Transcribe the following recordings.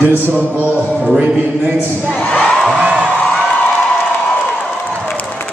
Did a song called Arabian Nights.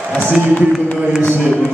I see you people know your shit, man.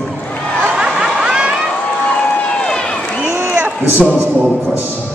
Yeah. This song's called Question.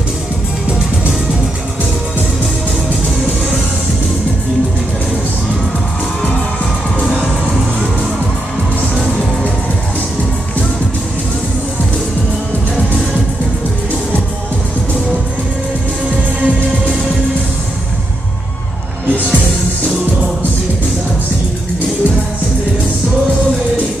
So many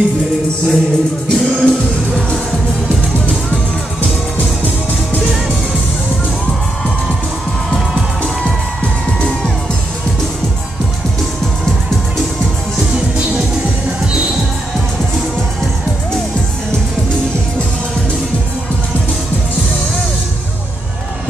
even say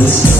The